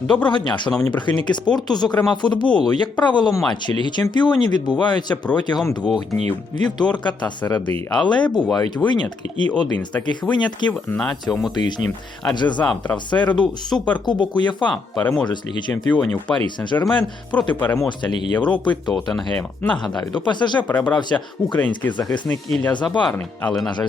Доброго дня, шановні прихильники спорту, зокрема футболу. Як правило, матчі Ліги Чемпіонів відбуваються протягом двох днів вівторка та середи. Але бувають винятки, і один з таких винятків на цьому тижні. Адже завтра, в середу, суперкубок УЄФА, переможець Ліги Чемпіонів Парі Сен-Жермен проти переможця Ліги Європи Тоттенгема. Нагадаю, до ПСЖ перебрався український захисник Ілля Забарний, але на жаль,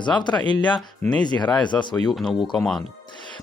завтра Ілля не зіграє за свою нову команду.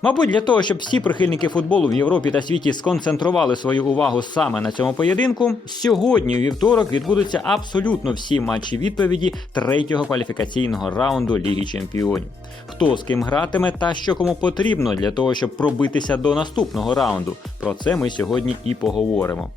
Мабуть, для того, щоб всі прихильники футболу в Європі та світі сконцентрували свою увагу саме на цьому поєдинку, сьогодні у вівторок відбудуться абсолютно всі матчі відповіді третього кваліфікаційного раунду Ліги Чемпіонів. Хто з ким гратиме та що кому потрібно для того, щоб пробитися до наступного раунду. Про це ми сьогодні і поговоримо.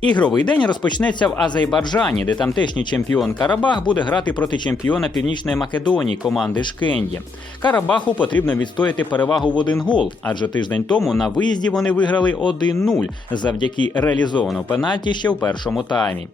Ігровий день розпочнеться в Азербайджані, де тамтешній чемпіон Карабах буде грати проти чемпіона Північної Македонії команди Шкенді. Карабаху потрібно відстояти перевагу в один гол, адже тиждень тому на виїзді вони виграли 1-0 завдяки реалізованому пенальті ще в першому таймі.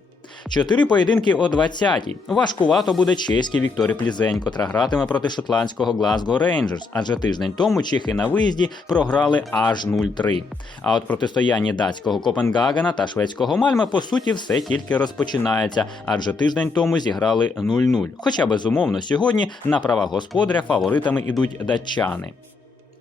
Чотири поєдинки о 20-й. Важкувато буде чеський Вікторій Плізень, котра гратиме проти шотландського Глазго Рейнджерс, адже тиждень тому чехи на виїзді програли аж 0-3. А от протистояння датського Копенгагена та шведського Мальме по суті все тільки розпочинається, адже тиждень тому зіграли 0-0. Хоча безумовно сьогодні на права господаря фаворитами ідуть датчани.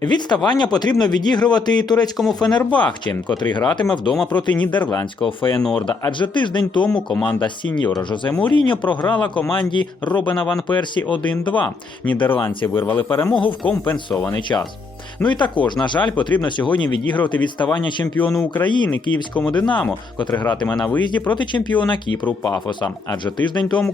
Відставання потрібно відігрувати і турецькому Фенербахче, котрий гратиме вдома проти нідерландського Феєнорда. Адже тиждень тому команда Сіньора Жозе Муріньо програла команді Робена Ван Персі 1-2. Нідерландці вирвали перемогу в компенсований час. Ну і також, на жаль, потрібно сьогодні відігрувати відставання чемпіону України київському Динамо, котрий гратиме на виїзді проти чемпіона Кіпру Пафоса. Адже тиждень тому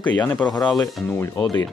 кияни програли 0-1.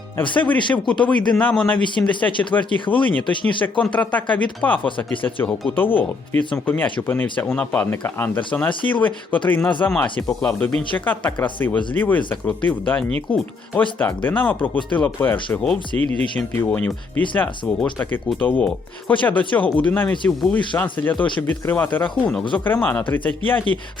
Все вирішив кутовий Динамо на 84-й хвилині, точніше, контратака від Пафоса після цього кутового. В підсумку м'яч опинився у нападника Андерсона Сілви, котрий на замасі поклав до Бінчака та красиво з лівої закрутив дальній кут. Ось так Динамо пропустило перший гол в цій лізі чемпіонів після свого ж таки кутового. Хоча до цього у динамівців були шанси для того, щоб відкривати рахунок. Зокрема, на 35-й в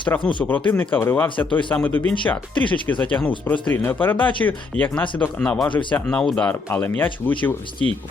штрафну супротивника вривався той самий Дубінчак. Трішечки затягнув з прострільною передачею, як наслідок наважився на удар, але м'яч влучив в стійку.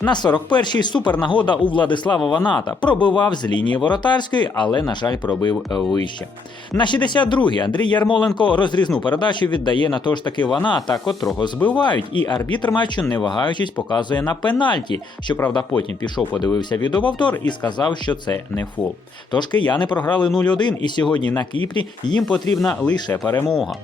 На 41-й супернагода у Владислава Ваната пробивав з лінії воротарської, але, на жаль, пробив вище. На 62-й Андрій Ярмоленко розрізну передачу віддає на того ж таки Ваната, котрого збивають, і арбітр матчу, не вагаючись, показує на пенальті. Щоправда, потім пішов, подивився відеоповтор і сказав, що це не фол. Тож кияни програли 0-1, і сьогодні на Кіпрі їм потрібна лише перемога.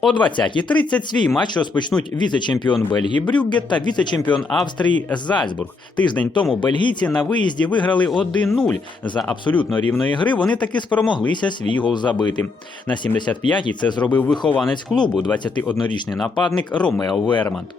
О 20.30 свій матч розпочнуть віце-чемпіон Бельгії Брюгге та віце-чемпіон Австрії Зальцбург. Тиждень тому бельгійці на виїзді виграли 1-0. За абсолютно рівної гри вони таки спромоглися свій гол забити. На 75-й це зробив вихованець клубу, 21-річний нападник Ромео Вермант.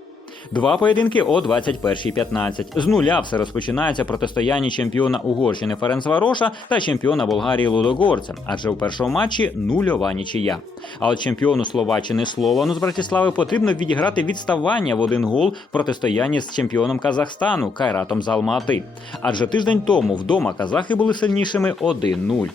Два поєдинки о 21.15. З нуля все розпочинається протистояння чемпіона Угорщини Ференцвароша та чемпіона Болгарії Лудогорця, адже у першому матчі нульова нічия. А от чемпіону Словаччини Словану з Братіслави потрібно відіграти відставання в один гол в протистоянні з чемпіоном Казахстану Кайратом Залмати. Адже тиждень тому вдома казахи були сильнішими 1-0.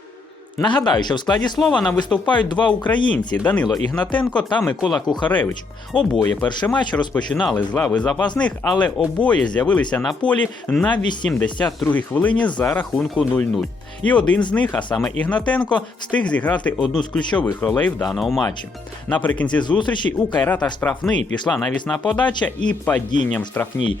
Нагадаю, що в складі Слована виступають два українці Данило Ігнатенко та Микола Кухаревич. Обоє перший матч розпочинали з лави запасних, але обоє з'явилися на полі на 82-й хвилині за рахунку 0-0. І один з них, а саме Ігнатенко, встиг зіграти одну з ключових ролей в даному матчі. Наприкінці зустрічі у Кайрата штрафний пішла навісна подача і падінням штрафній.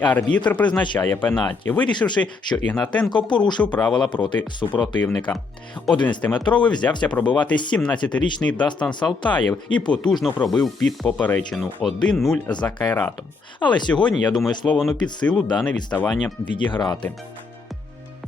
Арбітр призначає пенальті, вирішивши, що Ігнатенко порушив правила проти супротивника. 11-метровий взявся пробивати 17-річний Дастан Салтаєв і потужно пробив під поперечину 1-0 за Кайратом. Але сьогодні, я думаю, Словану під силу дане відставання відіграти.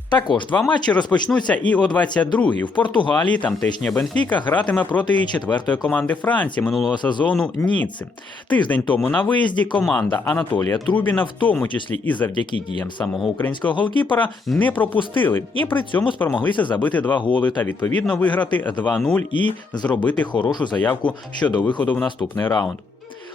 Також два матчі розпочнуться і о 22-й. В Португалії тамтешня Бенфіка гратиме проти четвертої команди Франції минулого сезону Ніци. Тиждень тому на виїзді команда Анатолія Трубіна, в тому числі і завдяки діям самого українського голкіпера, не пропустили і при цьому спромоглися забити два голи та відповідно виграти 2-0 і зробити хорошу заявку щодо виходу в наступний раунд.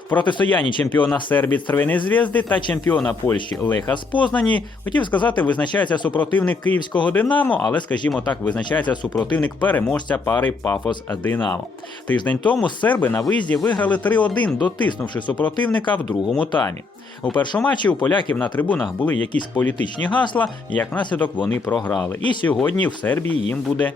Протистоянні чемпіона Сербії Цервеної Звезди та чемпіона Польщі Леха з Познані, хотів сказати, визначається супротивник київського Динамо, але, скажімо так, визначається супротивник переможця пари Пафос Динамо. Тиждень тому серби на виїзді виграли 3-1, дотиснувши супротивника в другому таймі. У першому матчі у поляків на трибунах були якісь політичні гасла, як наслідок вони програли. І сьогодні в Сербії їм буде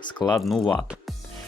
складнувато.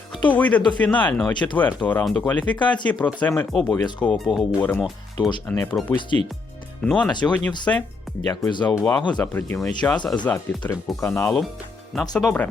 Хто вийде до фінального четвертого раунду кваліфікації, про це ми обов'язково поговоримо. Тож не пропустіть. Ну а на сьогодні все. Дякую за увагу, за приділений час, за підтримку каналу. На все добре.